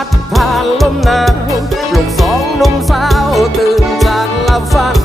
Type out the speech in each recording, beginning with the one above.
พัดผ่านลมหนาวลูกสองนุ่มสาวตื่นจากลับฝัน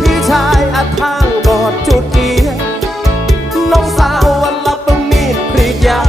พี่ชายอาทางกอดจุดเกียน้องสาววันรับมีดกรีดยาง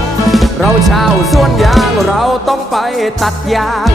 เราชาวสวนยางเราต้องไปตัดยาง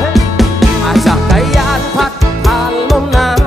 อาจักรยานพัดผ่านลมหนาว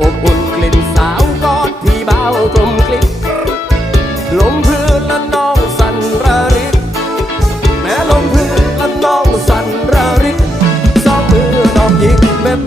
อบอุ่นกลิ่นสาวกอดพี่เบากลมกลิ่น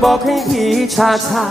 บอกให้พี่ชาชา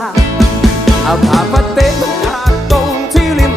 เอาผ้ามาเตะมันขาดตรงที่ริม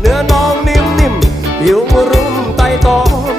เนื้อน้องนิ่มนิ่มผิวรุ่มไตตอน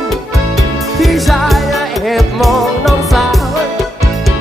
พี่ชายแอบมองน้องสาว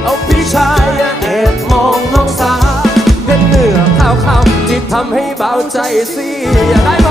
เอาพี่ชายแอบมองน้องสาวเห็นเนื้อขาวขาวๆจิตทำให้เบาใจสิอย่าไร